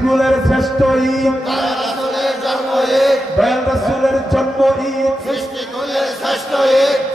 সৃষ্টিকুলের শ্রেষ্ঠ ঈদ। দয়াল রাসূলের জন্ম ঈদ। রাসূলের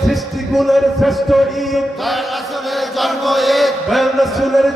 সৃষ্টিকুলের শ্রেষ্ঠ ঈদ। দয়াল রাসূলের জন্ম ঈদ। রাসূলের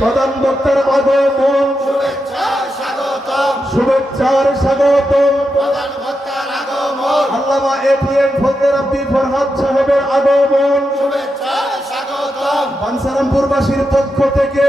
প্রধান বক্তার আগমন। শুভেচ্ছার আগমন আল্লামা এটিএম ফজলে রাব্বি ফরহাদ সাহেবের আগমন। শুভেচ্ছা স্বাগতম। বানসারামপুরবাসীর পক্ষ থেকে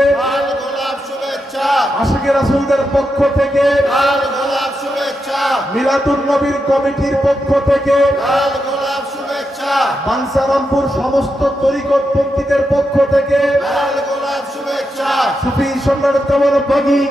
আশিকের রাসূলদের পক্ষ থেকে লাল গোলাপ শুভেচ্ছা। মিলাদুন নবীর কমিটির পক্ষ থেকে লাল গোলাপ শুভেচ্ছা। বানসারামপুর সমস্ত তরিকতপন্থীদের পক্ষ থেকে লাল গোলাপ শুভেচ্ছা। সুফি সম্রাট তমন বাগি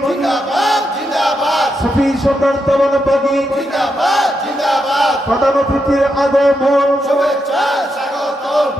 সুফি সম্রাট তমন বাগি প্রধান অতিথির আগমন।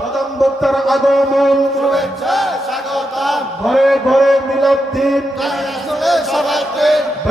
প্রধান বক্তার আগমন। ঘরে ঘরে মিলাদ দিন।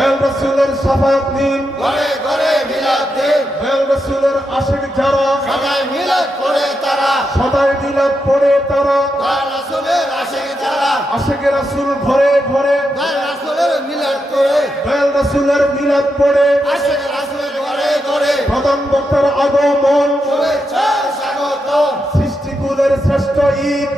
বেল রসুলের সাফাত দিন। ঘরে ঘরে মিলাদ দিন। বেল রসুলের আশেক যারা। সবাই মিলাদ করে তারা। সদাই মিলাদ পড়ে তারা। দয়াল রাসূলের আশিক যারা। আশেকের রাসুল ঘরে ঘরে। দয়াল রাসূলের মিলাদ করে। বেল রসুলের মিলাদ পড়ে। আশিক রাসূলের ঘরে ঘরে। প্রধান বক্তার আগমন। শুভেচ্ছা স্বাগতম। সৃষ্টিকুলের শ্রেষ্ঠ ঈদ।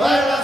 দয়াল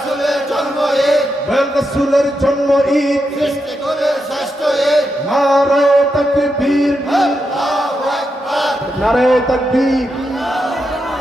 রসুলের জন্ম ঈদ। সৃষ্টিকুলের শ্রেষ্ঠ ঈদ নারায় তাকবীর। নারায় তাকবীর।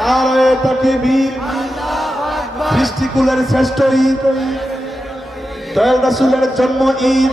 নারায় তাকবীর। সৃষ্টিকুলের শ্রেষ্ঠ ঈদ। দয়াল রাসূলের জন্ম ঈদ।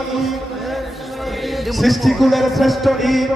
সৃষ্টিকুলের শ্রেষ্ঠ ঈদ।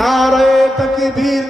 নারায় তাকবীর।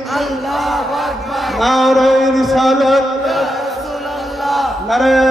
নারায় রিসালাত। নারায়